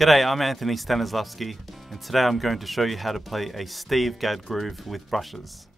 G'day, I'm Anthony Stanislavski, and today I'm going to show you how to play a Steve Gadd groove with brushes.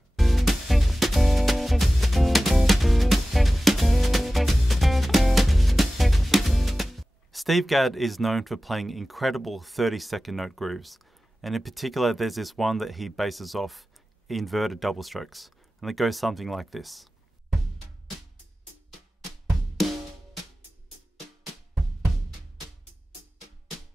Steve Gadd is known for playing incredible 30 second note grooves, and in particular there's this one that he bases off inverted double strokes, and it goes something like this.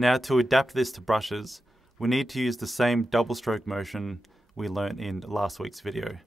Now to adapt this to brushes, we need to use the same double stroke motion we learnt in last week's video.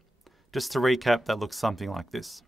Just to recap, that looks something like this.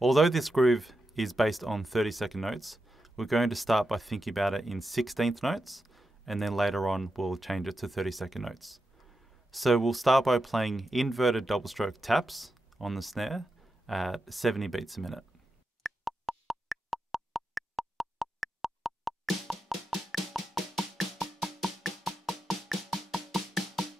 Although this groove is based on 30 second notes, we're going to start by thinking about it in 16th notes and then later on we'll change it to 30 second notes. So we'll start by playing inverted double stroke taps on the snare at 70 beats a minute.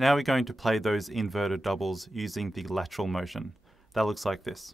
Now we're going to play those inverted doubles using the lateral motion. That looks like this.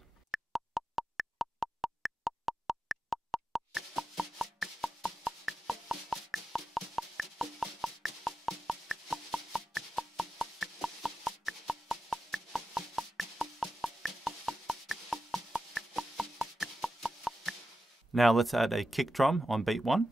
Now let's add a kick drum on beat one.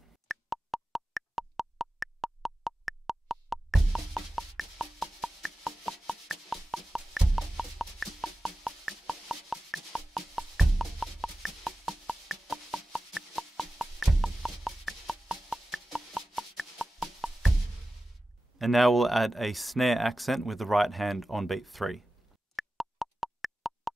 And now we'll add a snare accent with the right hand on beat 3.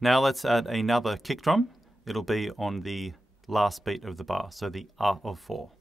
Now let's add another kick drum. It'll be on the last beat of the bar, so the R of 4.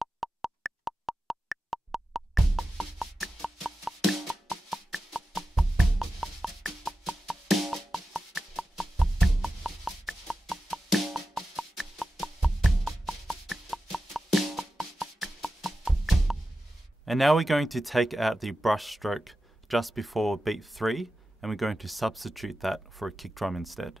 And now we're going to take out the brush stroke just before beat 3 and we're going to substitute that for a kick drum instead.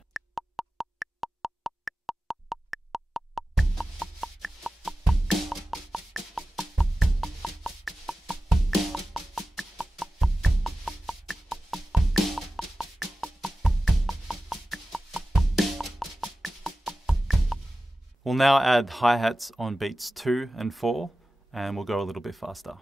We'll now add hi-hats on beats 2 and 4 and we'll go a little bit faster.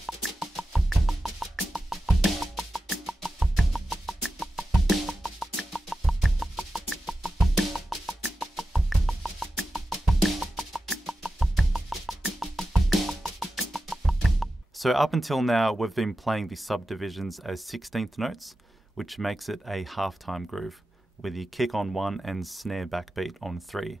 So up until now, we've been playing the subdivisions as 16th notes, which makes it a half-time groove, with the kick on one and snare backbeat on three.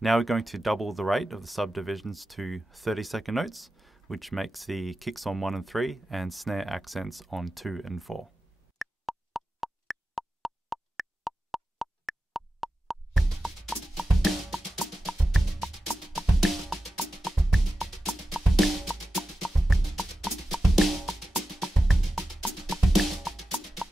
Now we're going to double the rate of the subdivisions to 30 second notes, which makes the kicks on one and three and snare accents on two and four.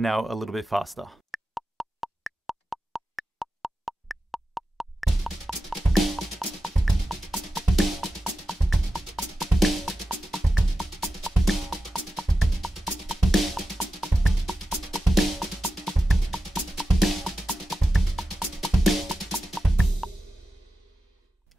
And now a little bit faster.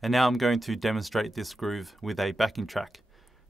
And now I'm going to demonstrate this groove with a backing track.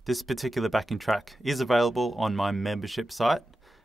This particular backing track is available on my membership site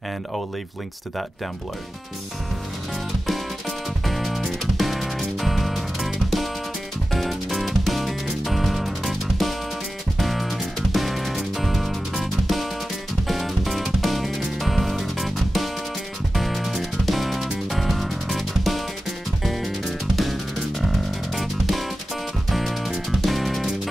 and I will leave links to that down below.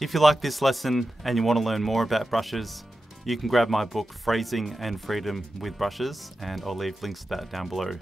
If you like this lesson and you want to learn more about brushes, you can grab my book Phrasing and Freedom with Brushes, and I'll leave links to that down below.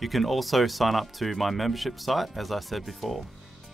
You can also sign up to my membership site, as I said before,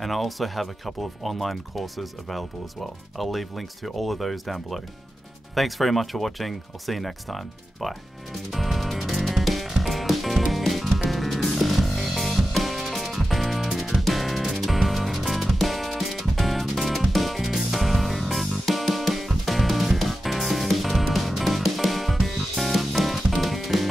and I also have a couple of online courses available as well. I'll leave links to all of those down below. Thanks very much for watching. I'll see you next time. Bye.